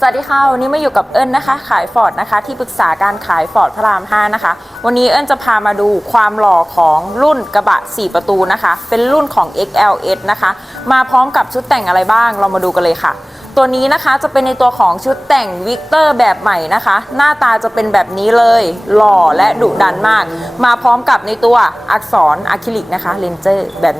สวัสดีค่ะ วันนี้มาอยู่กับเอิญนะคะ ขายฟอร์ดนะคะ ที่ปรึกษาการขายฟอร์ดพระราม 5 นะคะ วันนี้เอิญจะพามาดูความหล่อของรุ่นกระบะ 4 ประตูนะคะ เป็นรุ่นของ XLS นะคะ มาพร้อมกับชุดแต่งอะไรบ้าง เรามาดูกันเลยค่ะ ตัวนี้นะคะจะเป็นในตัวของชุดแต่งวิกเตอร์แบบใหม่นะคะ หน้าตาจะเป็นแบบนี้เลย หล่อและดุดันมาก มาพร้อมกับในตัวอักษรอะคริลิกนะคะเลนเจอร์แบบ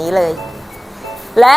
นี้เลย และ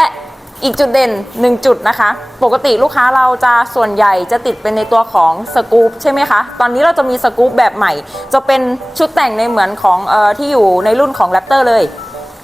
อีกจุดเด่น 1 จุดนะคะ ปกติลูกค้าเราจะส่วนใหญ่จะติดเป็นในตัวของสกู๊ปใช่ไหมคะ ตอนนี้เราจะมีสกู๊ปแบบใหม่ จะเป็นชุดแต่งในเหมือนของเออที่อยู่ในรุ่นของแรปเตอร์เลย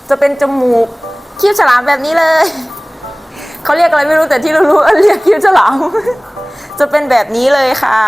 จะเป็นจมูกคิ้วฉลามแบบนี้เลย เขาเรียกอะไรไม่รู้แต่ที่รู้ๆเรียกคิ้วฉลาม จะเป็นแบบนี้เลยค่ะ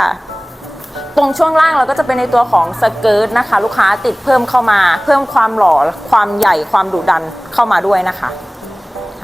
ตรงช่วงล่างเราก็จะเป็นในตัวของสเกิร์ตนะคะ ลูกค้าติดเพิ่มเข้ามา เพิ่มความหล่อความใหญ่ความดุดันเข้ามาด้วยนะคะ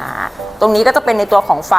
ค่ะตรงนี้ก็จะเป็นในตัวของไฟ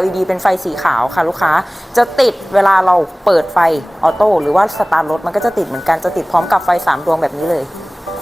LED เป็นไฟสีขาวค่ะลูกค้า จะติดเวลาเราเปิดไฟออโต้หรือว่าสตาร์ทรถมันก็จะติดเหมือนกันจะติดพร้อมกับไฟ 3 ดวงแบบนี้เลย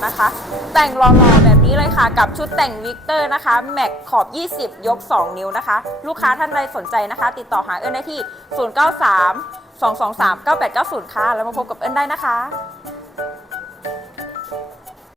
นะคะ แต่งหล่อๆแบบนี้เลยค่ะ กับชุดแต่งวิกเตอร์นะคะ แม็กขอบ 20 ยก 2 นิ้วนะคะ ลูกค้าท่านใดสนใจนะคะ ติดต่อหาเอิญได้ที่ 093 223 9890 ค่ะ แล้วมาพบกับเอิญได้นะคะ